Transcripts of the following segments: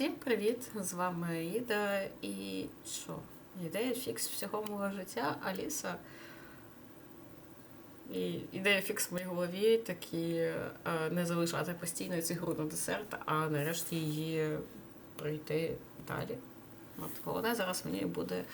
Всім привіт! З вами Іда і що? Ідея фікс всього мого життя Аліса. І ідея фікс в моїй голові такі е, не залишати постійно цю гру на десерт, а нарешті її пройти далі. От головне зараз мені буде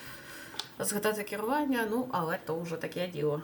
згадати керування, ну, але то вже таке діло.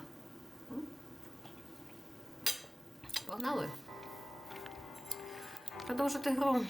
Погнали! Продовжити гру.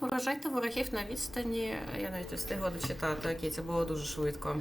Уражайте ворогів на відстані. Я навіть встигла дочитати, окей, це було дуже швидко.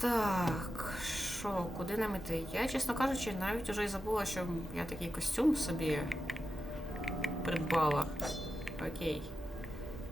Так, що, куди нам іти? Я, чесно кажучи, навіть вже й забула, що я такий костюм собі придбала. Окей.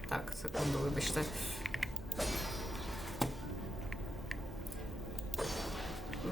Так, секунду, вибачте.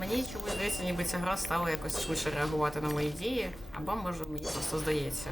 Мені чомусь здається, ніби ця гра стала якось швидше реагувати на мої дії, або може мені просто здається,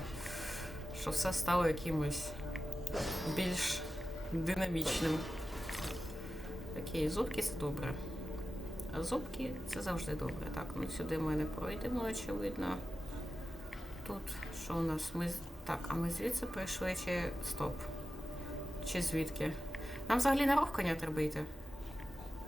що все стало якимось більш динамічним. Окей, зубки це добре. А зубки це завжди добре. Так, ну сюди ми не пройдемо, очевидно. Тут що у нас? Ми... Так, а ми звідси прийшли чи стоп? Чи звідки? Нам взагалі на рохкання треба йти.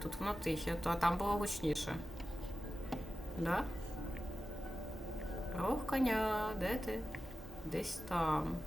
Тут воно тихе, то а там було гучніше. Да? Рохкання, де ти? Десь там.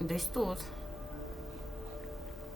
Десь тут.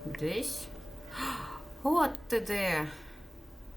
Десь. От ти де.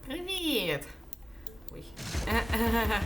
Привіт. Ой. Е-е-е.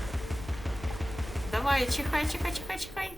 Давай, чихай, чихай, чихай, чихай.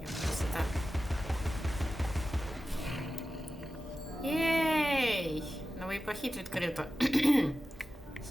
Я красота. Єй! Новий прохід відкрито.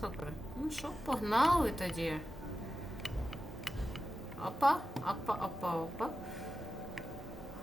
Супер. Ну що, погнали тоді. Опа, опа, опа, опа.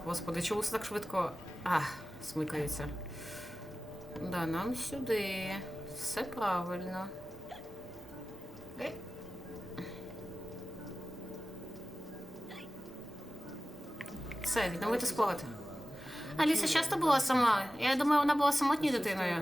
Господи, чому все так швидко. А, смикається. Да, нам сюди. Все правильно. Ей. Все, відновити склад. Аліса часто була сама. Я думаю, вона була самотньою дитиною.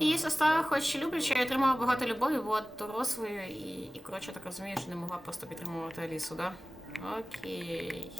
Її сестра, хоч любляча, отримала багато любові, була дорослою і, і коротше, так розумію, не могла просто підтримувати Алісу, да? Окей.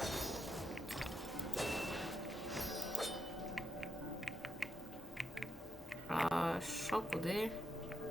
А що, куди?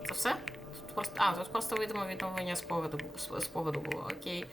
Це все? Тут просто... А, тут просто видимо відновлення спогаду, спогаду було. Окей.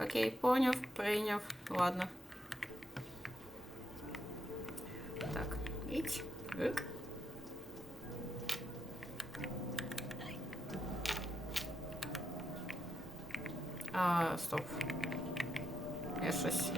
Окей, поняв, прийняв. Ладно. Так, ідь. Ик. А, стоп. Я щось.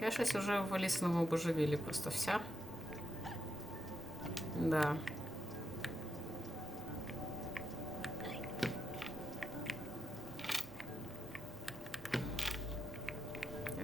Я щось уже в Алісиному божевілі просто вся. Да.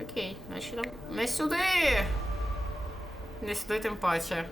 Окей, значить нам не сюди! Не сюди тим паче.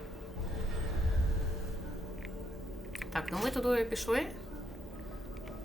Так, ну ми туди пішли.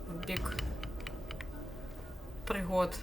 В бік пригод.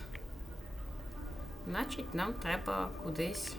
Значить, нам треба кудись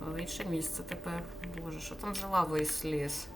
в інше місце тепер. Боже, що там за лавою сліз?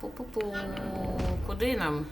Пу-пу-пу. Куди нам?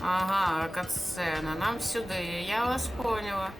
Ага, катсцена. Нам сюди. Я вас поняла.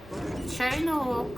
Чайнок.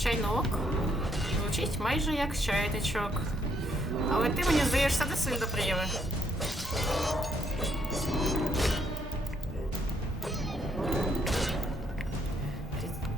Чайнок. Звучить майже як чайничок. Але ти мені здаєшся не сильно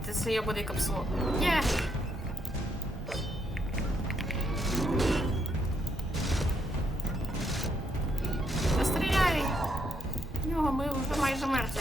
ти це йобаний капсуло. Є! Та! В нього ми вже майже мертві.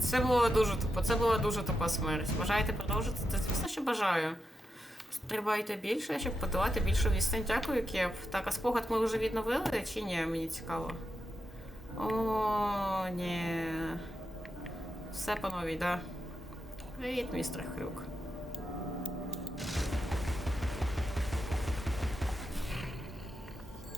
Це було дуже тупо. Це була дуже тупа смерть. Бажаєте продовжити? Та звісно, що бажаю. Стрибайте більше, щоб подолати більшу відстань. Дякую, Кеп. Так, а спогад ми вже відновили чи ні? Мені цікаво. О, ні. Все по новій, да. Привіт, містер Хрюк.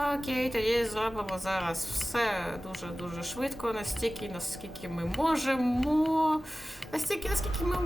Окей, тоді зробимо зараз все дуже-дуже швидко, настільки, наскільки ми можемо. Настільки, наскільки ми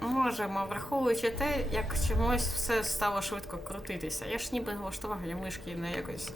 можемо, враховуючи те, як чомусь все стало швидко крутитися. Я ж ніби влаштування мишки не якось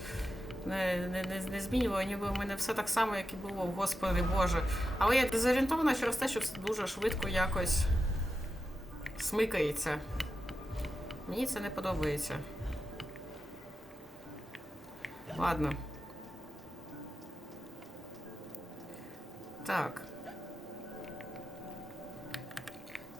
не, не, не, не змінювала, ніби у мене все так само, як і було, господи Боже. Але я дезорієнтована через те, що це дуже швидко якось смикається. Мені це не подобається. Ладно. Так.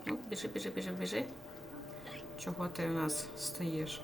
Ну, біжи, біжи, біжи, біжи. Чого ти у нас стоїш?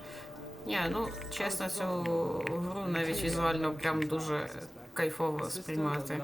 Ні, ну, чесно, цю гру навіть візуально прям дуже кайфово сприймати.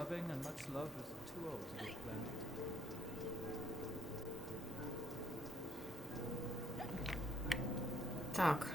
Так.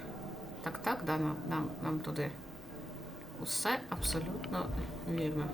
Так, так, да, нам, нам, нам туди. Усе абсолютно вірно.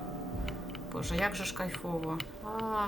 Боже, як же ж кайфово. А,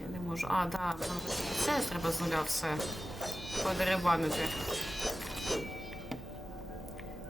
я не можу. А, да, це треба з нуля все подеребанити.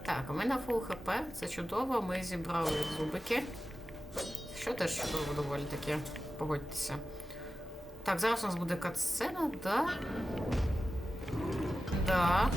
Так, ми на фул хп, це чудово, ми зібрали зубики. Що теж чудово доволі таке, погодьтеся. Так, зараз у нас буде катсцена, да? Да.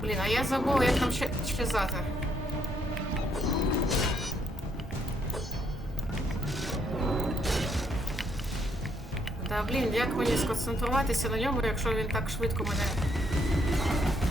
Блін, а я забула, як там ще щезати. Да, блін, як мені сконцентруватися на ньому, якщо він так швидко мене.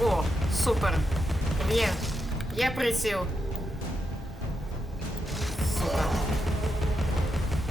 О, супер. Є. Є приціл. Сука.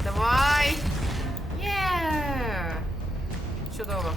Давай. Є. Чудово.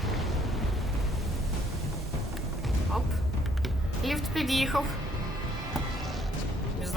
Ліфт під'їхав.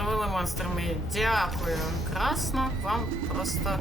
Новими монстрами. Дякую. Красно. Вам просто.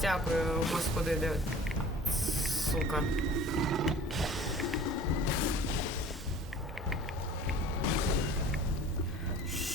Дякую, господи, де. Сука.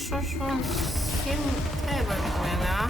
Що ж вам всім треба від мене, а?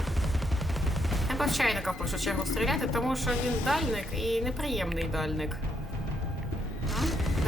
Треба в чайника в першу чергу стріляти, тому що він дальник і неприємний дальник.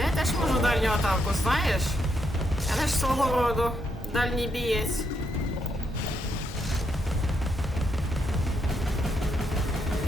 Я теж можу дальню атаку, знаєш? Я теж свого роду дальній бієць.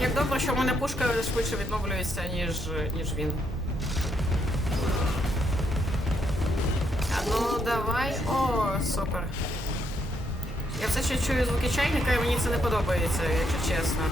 Як добре, що в мене пушка швидше відновлюється, ніж, ніж він. А ну давай. О, супер. Я все ще чую звуки чайника, і мені це не подобається, якщо чесно.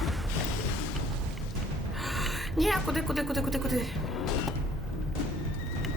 Ні, куди, куди, куди, куди, куди?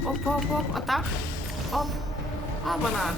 Оп, оп, оп, отак. Оп. А вона.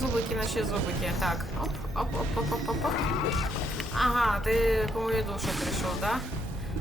Зубики, наші зубики. Так. Оп, оп, оп, оп, оп, оп, оп. Ага, ти по мою душу прийшов, да?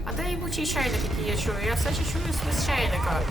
А де єбучий чайник, який я чую? Я все ще чую свист чайника.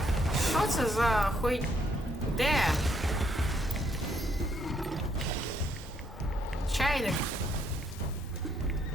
Що це за хуй... Де? Чайник.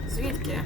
Звідки?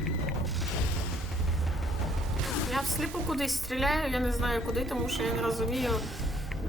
Я всліпу кудись стріляю, я не знаю куди, тому що я не розумію,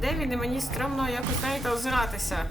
де він, і мені стрімно якось навіть озиратися.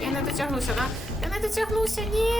Я не дотягнуся, да? Я не дотягнуся, ні!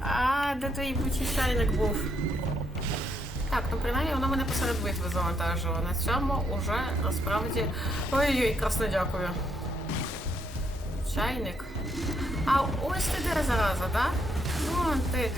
А, де той єбучий чайник був? Так, ну принаймні воно мене посеред битви завантажило. На цьому уже насправді. Ой-ой, красно дякую. Чайник. А ось ти де зараза, да? Вон ти,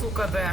сука, де.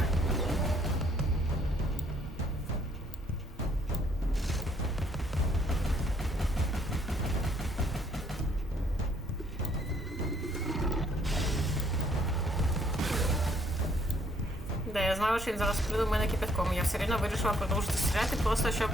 Да, я знала, що він зараз прийде мене кипятком. Я все рівно вирішила продовжити стріляти, просто щоб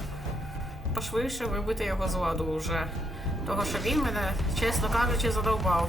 пошвидше вибити його з ладу вже. Того, що він мене, чесно кажучи, задовбав.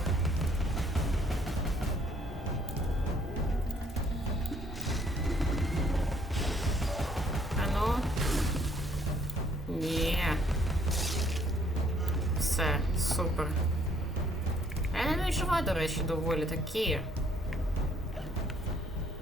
Доволі такі.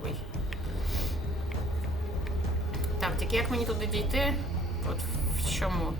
Ой. Так, тільки як мені туди дійти? От в чому?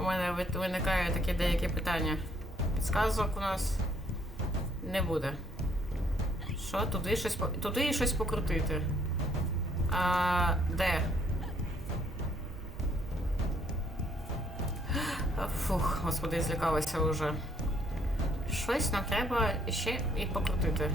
У мене виникає таке деяке питання. Підсказок у нас не буде. Що, туди щось туди щось покрутити. А де? Фух, господи, злякалася вже. Щось нам треба ще і покрутити.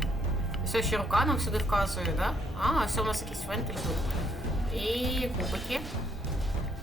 Все, ще рука нам сюди вказує, да? А, все, у нас якийсь вентиль тут. І кубики.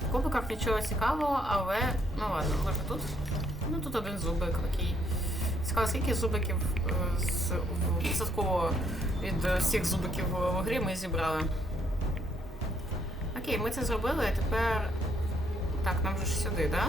В кубиках нічого цікавого, але. Ну ладно, може тут? Ну тут один зубик, окей. Цікаво, скільки зубиків е, з відсотково від всіх зубиків в грі ми зібрали. Окей, ми це зробили, а тепер. Так, нам же ж сюди, да?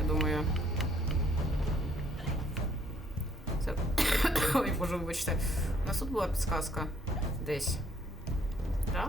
Я думаю. Боже, вибачте. У нас тут була підсказка. Десь. Да?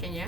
Чи ні?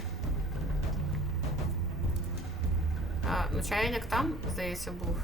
А, ну чайник там, здається, був.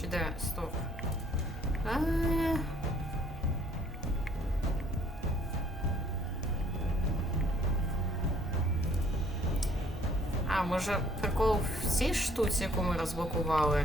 Чи де? Стоп. Е, А, може прикол в цій штуці, яку ми розблокували?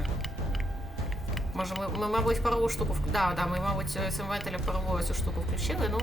Може, ми, ми мабуть, парову штуку Да, да, ми, мабуть, цим вентилем парову цю штуку включили, ну,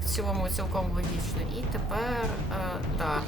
в цілому цілком логічно. І тепер. Е, да.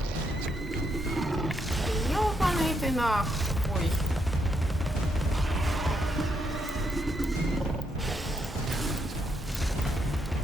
Йобаний ти нахуй.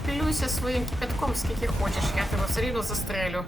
Плюся своїм кипятком скільки хочеш, я тебе все рівно застрелю.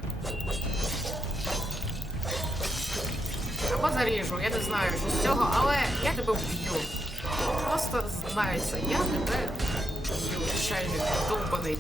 Або заріжу, я не знаю, що з цього, але я тебе вб'ю. Просто знається, я вб'ю, чайник довбаний.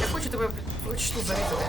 Я хочу тебе вручну зарізати.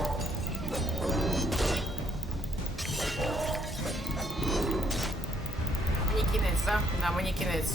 Мені кінець, так? Да, мені кінець.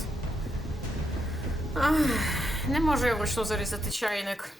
Не можу я вручну зарізати чайник.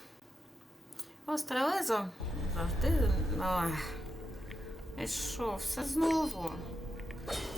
Остре лезо завжди. І що, все знову?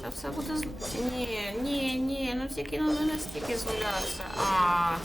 Це все буде з... Ні, ні, ні, ну тільки ну не настільки звалявся. А.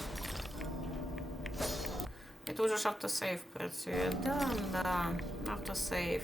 І тут же ж автосейв працює. Да, да, автосейв.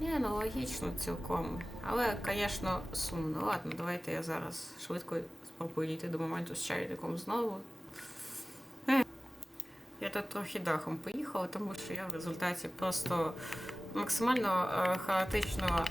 Ні, ну логічно цілком. Але, звісно, сумно. Ладно, давайте я зараз швидко спробую дійти до моменту з чайником знову. Я тут трохи дахом поїхала, тому що я в результаті просто максимально е, хаотично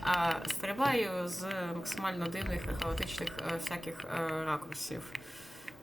стрибаю з максимально дивних і хаотичних е, всяких е, ракурсів.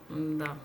Да.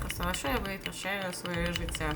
Просто на що я витрачаю своє життя?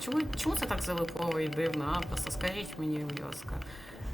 Чому, чому це так залипово і дивно? А? Просто скажіть мені, будь ласка.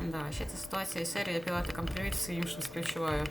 Да, ще ця ситуація із серії пілотикам привіт, всім іншим співчуваю.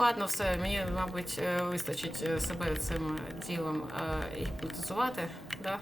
Ладно, все, мені, мабуть, е, вистачить е, себе цим ділом е, гіпнотизувати, да?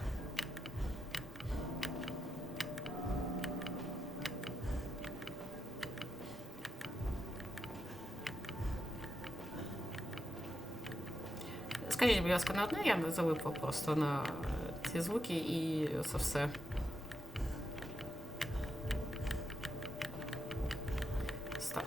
Скажіть, будь ласка, на одне я залипла просто на ці звуки і це все.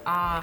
А.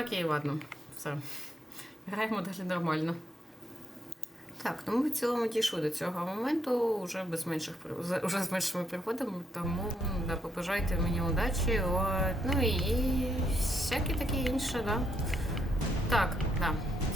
Окей, ладно, все. Граємо далі нормально. Так, ну ми в цілому дійшли до цього моменту вже без менших при- з- меншими приходами, тому да, побажайте мені удачі. От, ну і всяке таке інше, да. Так, да.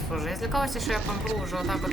Схоже, я злякалася, що я помру вже отак от.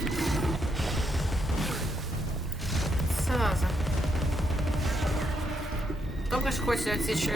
Сразу. Добре ж хоч ці.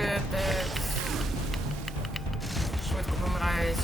Швидко помирають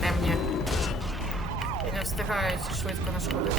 темні. І не встигають швидко нашкодити.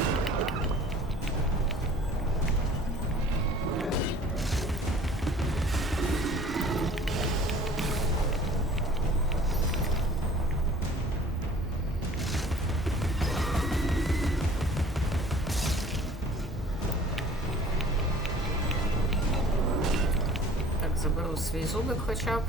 Заберу свій зубик хоча б.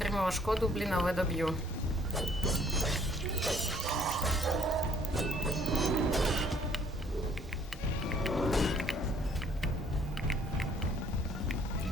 отримала шкоду, блін, але доб'ю.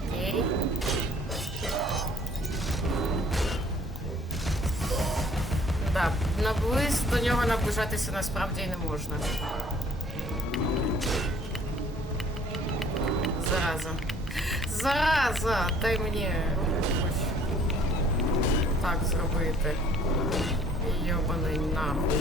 Окей. Так, наблиз до нього наближатися насправді і не можна. Зараза. Зараза! Дай мені... так зробити. Йобаний нахуй.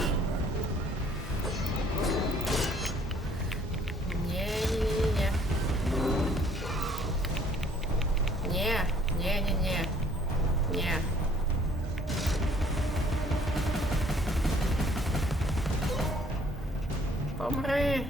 Ні-ні-ні. Ні, ні-ні-ні. Ні. Помри.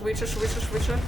Швидше, швидше, швидше.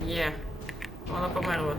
Є. Воно померло.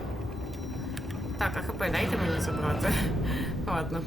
Так, АХП дайте мені забрати. Ладно.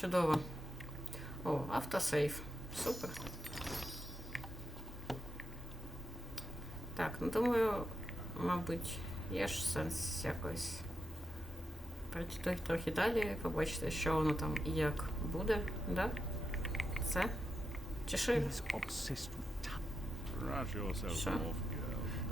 Чудово. О, автосейв. Супер. Так, ну думаю, мабуть, є ж сенс якось пройти трохи далі, побачити, що воно там і як буде, да? Це? Чи що? He's obsessed with time. Rush yourself Sure. off,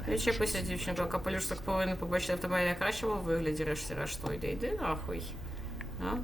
girl. Відчепися, дівчинко, капелюш так повинен побачити в тебе найкращому вигляді, решті-решт, то йди, йди нахуй. А?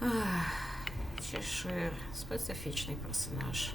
Ах, Чешир. Специфічний персонаж.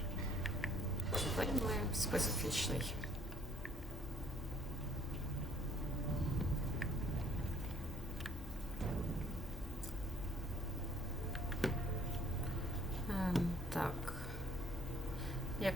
Вельми специфічний.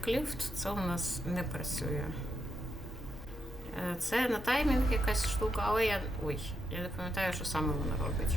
Ліфт, це у нас не працює. Е, Це на таймінг якась штука, але я. Ой, я не пам'ятаю, що саме вона робить.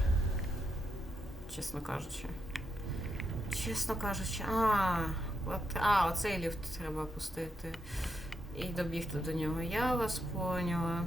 Чесно кажучи. Чесно кажучи, а, от, а, оцей ліфт треба пустити. І добігти до нього. Я вас поняла.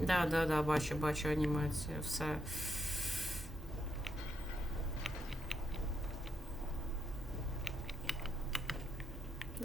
Да, да, да, бачу, бачу анімацію, все.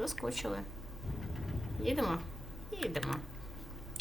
Доскочили. Їдемо? Їдемо.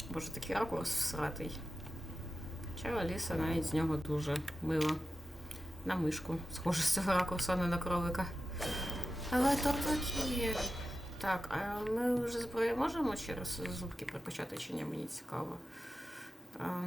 Боже, такий ракурс всратий. Хоча Аліса навіть з нього дуже мила. На мишку. Схоже з цього ракурсу, а не на кролика. Але то такі. Так, а ми вже зброю можемо через зубки прокачати чи ні? Мені цікаво.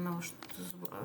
Ну,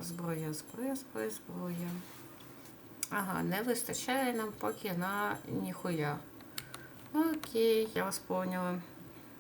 зброя, зброя, зброя, зброя. Ага, не вистачає нам поки на ніхуя. Окей, я вас поняла.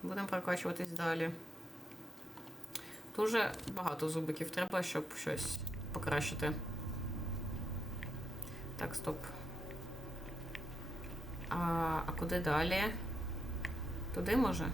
Будемо прокачуватись далі. Дуже багато зубиків треба, щоб щось покращити. Так, стоп. А, а куди далі? Туди може?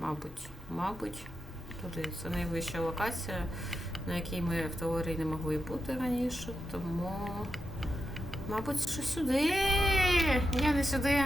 Мабуть, мабуть, туди. Це найвища локація, на якій ми в теорії не могли бути раніше, тому. Мабуть, що сюди. Я не сюди.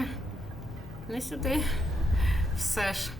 Не сюди. Все ж.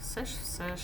Все ж, все ж.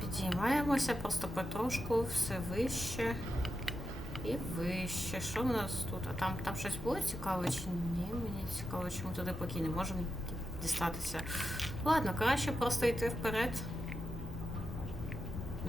Підіймаємося просто потрошку все вище і вище. Що в нас тут? А там, там щось було цікаве чи ні? Мені цікаво, чи ми туди поки не можемо дістатися. Ладно, краще просто йти вперед.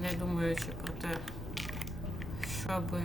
Не думаючи про те, що би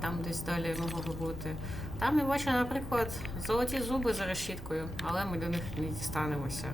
там десь далі могло бути. Там я бачу, наприклад, золоті зуби за решіткою, але ми до них не дістанемося.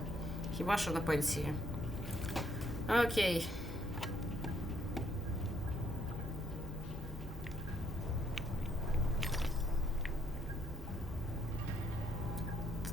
Хіба що на пенсії. Окей.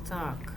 Так.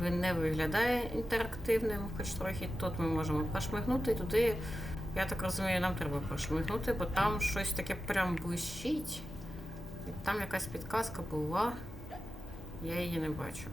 Ви- не виглядає інтерактивним, хоч трохи тут ми можемо прошмигнути туди. Я так розумію, нам треба прошмигнути, бо там щось таке прям блищить. Там якась підказка була. Я її не бачу.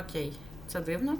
Окей, це дивно.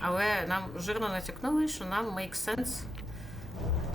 Але нам жирно натякнули, що нам make sense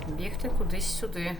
бігти кудись сюди.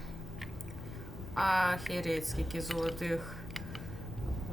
Ахереть, скільки золотих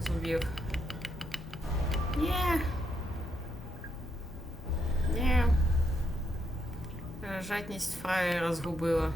зубів. Ні. Е, Жадність фраєра згубила.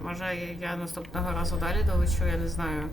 Може я наступного разу далі долечу, я не знаю.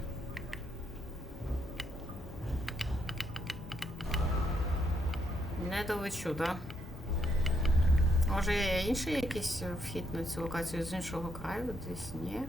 Не долечу, да? Може є інший якийсь вхід на цю локацію з іншого краю десь? Ні?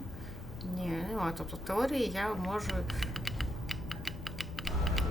Ні, нема. Тобто в теорії я можу.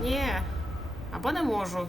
Ні. Або не можу.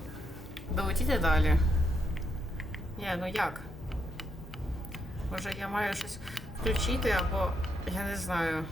Долетіти далі. Ні, ну як? Може я маю щось включити, або я не знаю.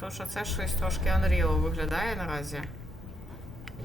Тому що це щось трошки Unreal виглядає наразі.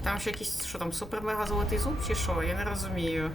Там ще якийсь, що там, супер-мега золотий зуб чи що? Я не розумію.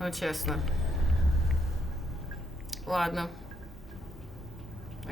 Ну чесно. Ладно.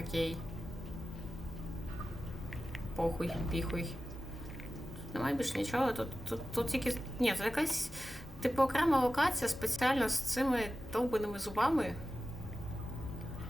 Окей. Похуй, піхуй. Немає більше нічого. Тут, тут, тут тільки. Ні, це якась типу окрема локація спеціально з цими довбаними зубами.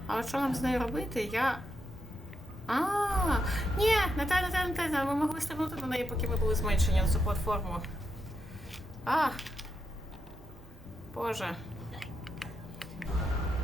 А от що нам з нею робити? Я. А, ні, не те, не те, не те. Ми могли стрибнути на неї, поки ми були зменшені на цю платформу. А. Боже.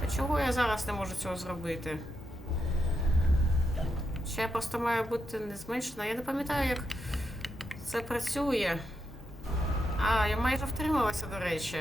Та чого я зараз не можу цього зробити? Чи я просто маю бути не зменшена? Я не пам'ятаю, як це працює. А, я майже втрималася, до речі.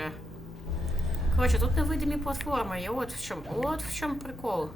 Коротше, тут невидимі платформи. І от в чому. От в чому прикол.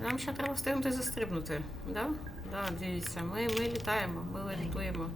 Нам ще треба встигнути застрибнути, да? Да, дивіться, ми, ми літаємо, ми літуємо.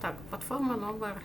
Так, платформа номер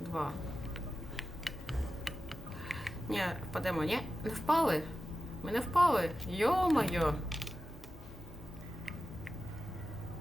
2. Ні, впадемо, ні? Не впали? Ми не впали. Йо-моє!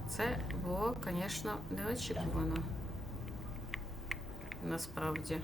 Це було, звісно, неочікувано. Насправді.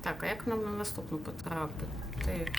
Так, а як нам на наступну потрапити?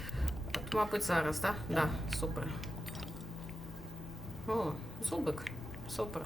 От, мабуть, зараз, так? Да? Да, супер. О, зубик. Супер.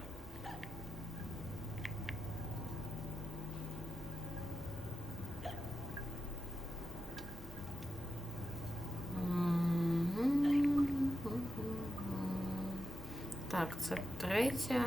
Так, це третя.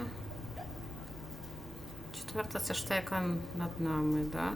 Четверта це ж та, яка над нами, да?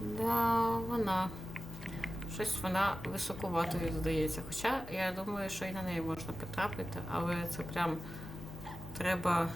Да, вона. Щось вона високуватою здається. Хоча я думаю, що і на неї можна потрапити, але це прям треба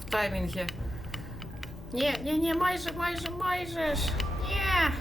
в таймінгі. Ні, ні, ні, майже, майже, майже ж. Ні.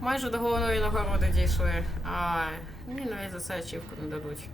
Майже до головної нагороди дійшли. А мені навіть за це ачівку не дадуть.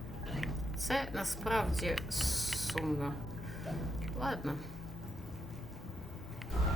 Це насправді сумно. Ладно.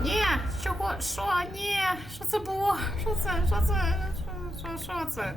Ні, чого? Що? Ні? Що це було? Що це? Що це? Що, що, що це?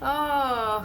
О.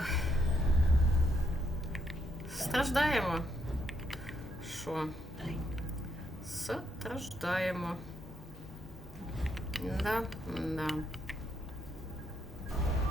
Страждаємо. Що? Страждаємо. Да, да.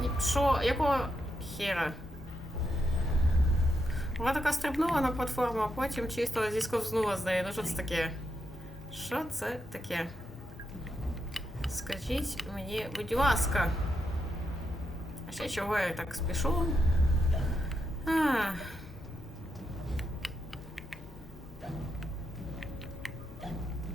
Ні, Що? Якого хера? Вона така стрибнула на платформу, а потім чисто зісковзнула з неї. Ну що це таке? Що це таке? Скажіть мені, будь ласка. А ще чого я так спішу? А.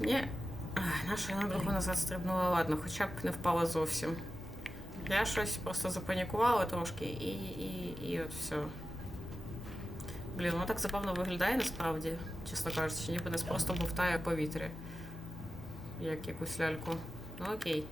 Ні. Ах, Наша я на другу назад стрибнула, ладно, хоча б не впала зовсім. Я щось просто запанікувала трошки і, і, і от все. Блін, воно так забавно виглядає насправді, чесно кажучи, ніби нас просто бовтає повітря. Як якусь ляльку. Ну окей.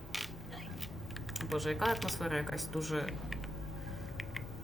Боже, яка атмосфера якась дуже.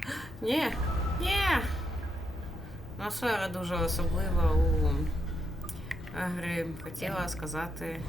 Ні! Ні! Атмосфера дуже особлива у гри. Хотіла сказати.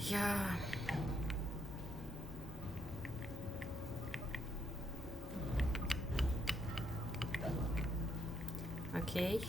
Я. Окей.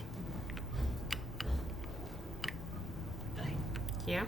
Є.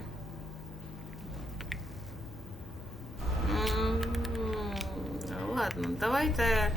Ладно, давайте.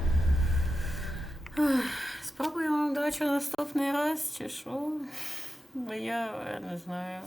Спробуємо дачу наступний раз, чи що? Бо я не знаю.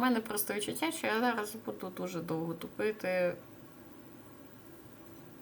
У мене просто відчуття, що я зараз буду дуже довго тупити.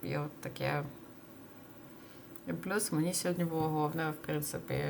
І от таке. І плюс мені сьогодні було головне, в принципі,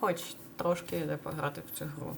хоч трошки не пограти в цю гру.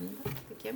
Ну, Таке.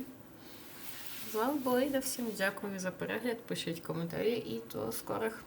З вами була Іда. Всім дякую за перегляд. Пишіть коментарі і до скорих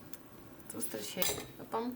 зустрічей. Па-пам!